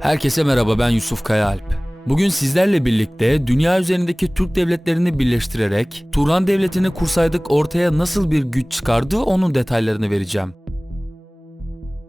Herkese merhaba ben Yusuf Kayaalp. Bugün sizlerle birlikte dünya üzerindeki Türk devletlerini birleştirerek Turan Devleti'ni kursaydık ortaya nasıl bir güç çıkardı onun detaylarını vereceğim.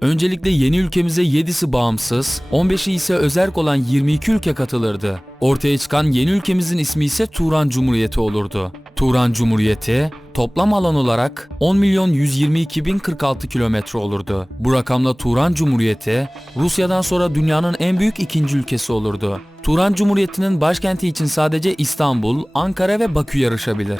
Öncelikle yeni ülkemize 7'si bağımsız, 15'i ise özerk olan 22 ülke katılırdı. Ortaya çıkan yeni ülkemizin ismi ise Turan Cumhuriyeti olurdu. Turan Cumhuriyeti toplam alan olarak 10 milyon 122 bin 46 kilometre olurdu. Bu rakamla Turan Cumhuriyeti Rusya'dan sonra dünyanın en büyük ikinci ülkesi olurdu. Turan Cumhuriyeti'nin başkenti için sadece İstanbul, Ankara ve Bakü yarışabilir.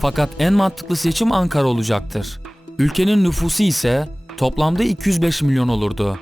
Fakat en mantıklı seçim Ankara olacaktır. Ülkenin nüfusu ise toplamda 205 milyon olurdu.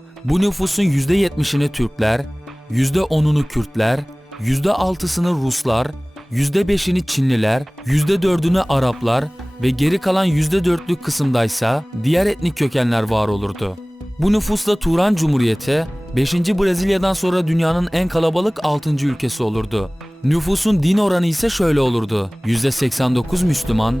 Bu nüfusun %70'ini Türkler, %10'unu Kürtler, %6'sını Ruslar, %5'ini Çinliler, %4'ünü Araplar ve geri kalan %4'lük kısımdaysa diğer etnik kökenler var olurdu. Bu nüfusla Turan Cumhuriyeti 5. Brezilya'dan sonra dünyanın en kalabalık 6. ülkesi olurdu. Nüfusun din oranı ise şöyle olurdu. %89 Müslüman,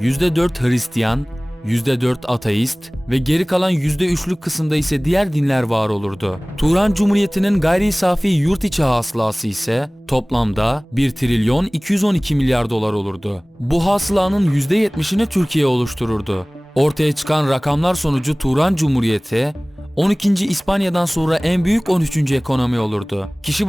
%4 Hristiyan, %4 ateist ve geri kalan %3'lük kısımda ise diğer dinler var olurdu. Turan Cumhuriyeti'nin gayri safi yurt içi hasılası ise toplamda 1 trilyon 212 milyar dolar olurdu. Bu hasılanın %70'ini Türkiye oluştururdu. Ortaya çıkan rakamlar sonucu Turan Cumhuriyeti 12. İspanya'dan sonra en büyük 13. ekonomi olurdu. Kişi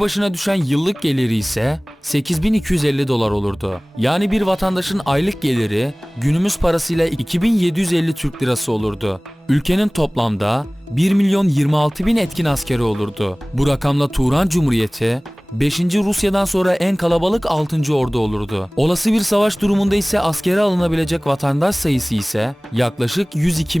başına düşen yıllık geliri ise 8250 dolar olurdu. Yani bir vatandaşın aylık geliri günümüz parasıyla 2750 Türk lirası olurdu. Ülkenin toplamda 1 milyon 26 bin etkin askeri olurdu. Bu rakamla Turan Cumhuriyeti 5. Rusya'dan sonra en kalabalık 6. ordu olurdu. Olası bir savaş durumunda ise askere alınabilecek vatandaş sayısı ise yaklaşık 102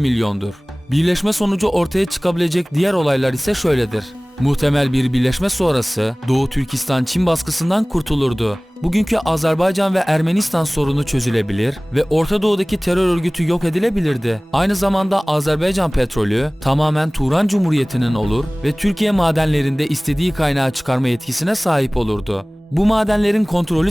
milyondur. Birleşme sonucu ortaya çıkabilecek diğer olaylar ise şöyledir. Muhtemel bir birleşme sonrası Doğu Türkistan Çin baskısından kurtulurdu. Bugünkü Azerbaycan ve Ermenistan sorunu çözülebilir ve Orta Doğu'daki terör örgütü yok edilebilirdi. Aynı zamanda Azerbaycan petrolü tamamen Turan Cumhuriyeti'nin olur ve Türkiye madenlerinde istediği kaynağı çıkarma yetkisine sahip olurdu. Bu madenlerin kontrolü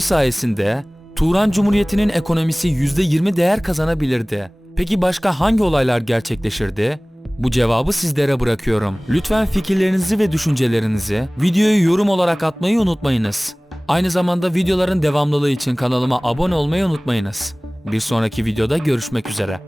sayesinde Turan Cumhuriyeti'nin ekonomisi %20 değer kazanabilirdi. Peki başka hangi olaylar gerçekleşirdi? Bu cevabı sizlere bırakıyorum. Lütfen fikirlerinizi ve düşüncelerinizi videoyu yorum olarak atmayı unutmayınız. Aynı zamanda videoların devamlılığı için kanalıma abone olmayı unutmayınız. Bir sonraki videoda görüşmek üzere.